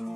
Well,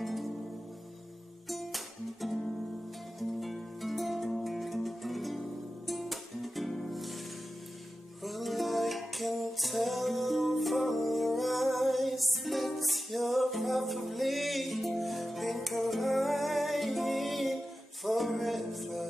I can tell from your eyes that you're probably been crying forever.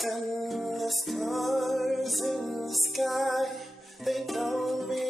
And the stars in the sky, they don't mean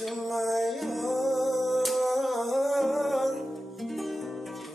to my heart?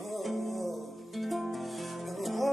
Oh oh, oh.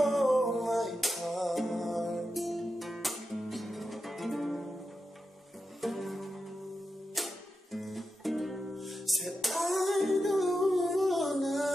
oh, my God. Said I don't wanna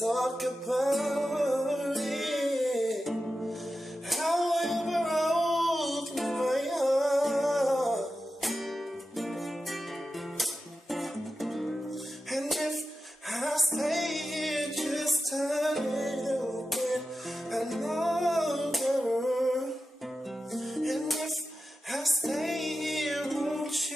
talk about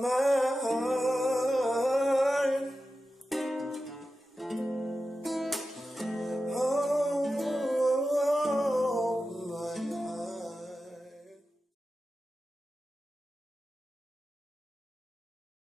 my